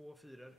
Två fyror.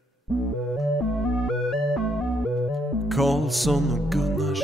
Karlsson och Gunnars.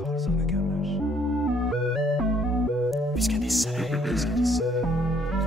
Karlsson och Gunnars. Vi ska dissa dig, vi ska dissa dig.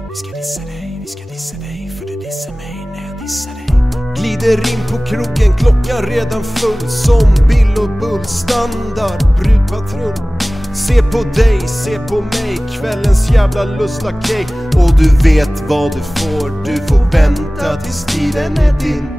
Vi ska dissa dig, vi ska dissa dig. För du dissar mig när jag dissar dig. Glider in på krogen, klockan redan full. Som Bill och Bull, standard, brudpatrull. Se på dig, se på mig, kvällens jävla lustlakej. Och du vet vad du får, du får vänta tills tiden är din.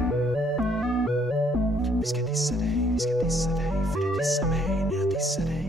Vi ska dissa dig, vi ska dissa dig. För du dissar mig när jag dissar dig.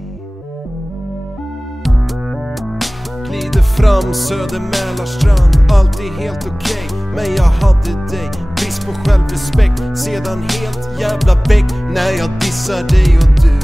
Glider fram Söder Mälarstrand, allt är helt okej Men jag hade dig, brist på självrespekt Sedan helt jävla väck när jag dissar dig och du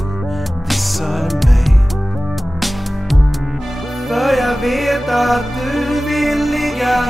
dissar mig jag vet att du vill ligga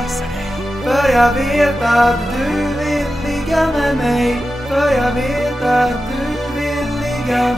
För jag vet att du vill ligga med mig. För jag vet att du vill ligga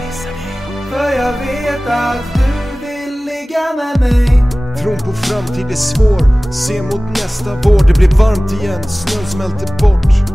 För jag vet att du vill ligga med mig. Tron på framtid är svår, se mot nästa vår. Det blir varmt igen, snön smälter bort.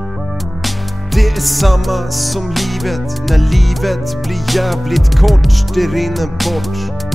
Det är samma som livet, när livet blir jävligt kort. Det rinner bort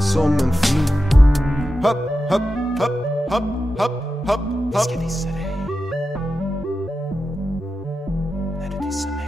som en flod. Hopp, hopp, hopp, hopp, hopp, hopp, hopp Vi ska dissa dig. När du dissar mig.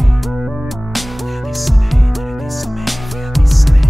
När jag dissar dig, när du dissar mig. För jag dissar dig?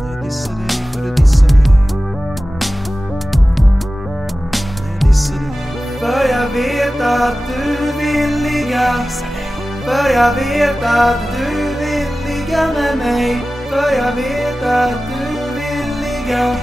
När jag dissar dig, för du dissar mig? När jag dissar dig. För jag vet att du vill ligga. För jag vet att du vill ligga ligga med mig För jag vet att du vill ligga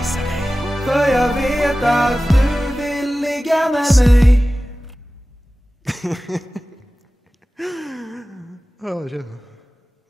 För jag vet att du vill ligga med mig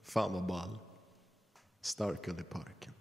Fan vad ball. Starköl i parken.